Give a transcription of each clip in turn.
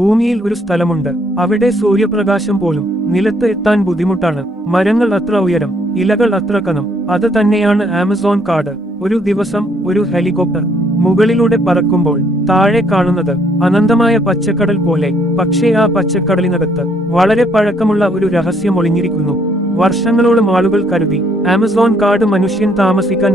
ഭൂമിയിൽ ഒരു സ്ഥലമുണ്ട്. അവിടെ സൂര്യപ്രകാശം പോലും നിലത്ത് എത്താൻ ബുദ്ധിമുട്ടാണ്. മരങ്ങൾ അത്ര ഉയരം ഇലകൾ അത്ര കനം. അത് തന്നെയാണ് ആമസോൺ കാട്. ഒരു ദിവസം ഒരു ഹെലികോപ്റ്റർ മുകളിലൂടെ പറക്കുമ്പോൾ താഴെ കാണുന്നത് അനന്തമായ പച്ചക്കടൽ പോലെ പക്ഷേ ആ പച്ചക്കടലിനകത്ത് വളരെ പഴക്കമുള്ള ഒരു രഹസ്യം ഒളിഞ്ഞിരിക്കുന്നു. വർഷങ്ങളോളം ആളുകൾ കരുതി ആമസോൺ കാട് മനുഷ്യൻ താമസിക്കാൻ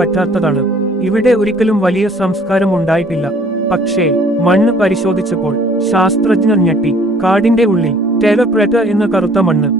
പറ്റാത്തതാണ്. ഇവിടെ ഒരിക്കലും വലിയ സംസ്കാരം ഉണ്ടായിട്ടില്ല. പക്ഷേ മണ്ണ് പരിശോധിച്ചപ്പോൾ ശാസ്ത്രജ്ഞർ ഞെട്ടി. കാടിന്റെ ഉള്ളിൽ ടെലപ്രേറ്റ എന്ന കറുത്ത മണ്ണ്.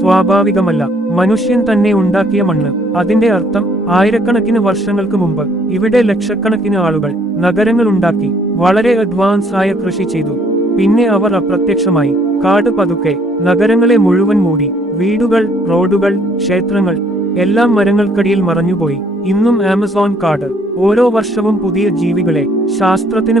സ്വാഭാവികമല്ല മനുഷ്യൻ തന്നെ ഉണ്ടാക്കിയ മണ്ണ്. അതിന്റെ അർത്ഥം ആയിരക്കണക്കിന് വർഷങ്ങൾക്ക് മുമ്പ് ഇവിടെ ലക്ഷക്കണക്കിന് ആളുകൾ നഗരങ്ങൾ ഉണ്ടാക്കി വളരെ അഡ്വാൻസ് ആയ കൃഷി ചെയ്തു. പിന്നെ അവർ അപ്രത്യക്ഷമായി. കാട് പതുക്കെ നഗരങ്ങളെ മുഴുവൻ മൂടി. വീടുകൾ റോഡുകൾ ക്ഷേത്രങ്ങൾ എല്ലാം മരങ്ങൾക്കടിയിൽ മറഞ്ഞുപോയി. ഇന്നും ആമസോൺ കാട്. ഓരോ വർഷവും പുതിയ ജീവികളെ ശാസ്ത്രത്തിന്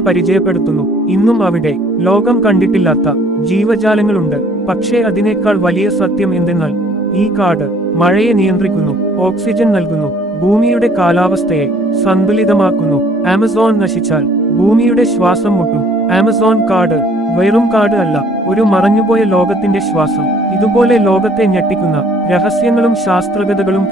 പരിചയപ്പെടുത്തുന്നു. ഇന്നും അവിടെ ലോകം കണ്ടിട്ടില്ലാത്ത ജീവജാലങ്ങളുണ്ട്. പക്ഷേ അതിനേക്കാൾ വലിയ സത്യം എന്തെന്നാൽ ഈ കാട് മഴയെ നിയന്ത്രിക്കുന്നു ഓക്സിജൻ നൽകുന്നു ഭൂമിയുടെ കാലാവസ്ഥയെ സന്തുലിതമാക്കുന്നു. ആമസോൺ നശിച്ചാൽ ഭൂമിയുടെ ശ്വാസം മുട്ടും. ആമസോൺ കാട് വെറും കാട് അല്ല ഒരു മറഞ്ഞുപോയ ലോകത്തിന്റെ ശ്വാസം. ഇതുപോലെ ലോകത്തെ ഞെട്ടിക്കുന്ന രഹസ്യങ്ങളും ശാസ്ത്രകഥകളും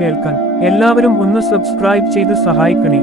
കേൾക്കാൻ എല്ലാവരും ഒന്ന് സബ്സ്ക്രൈബ് ചെയ്ത് സഹായിക്കണേ.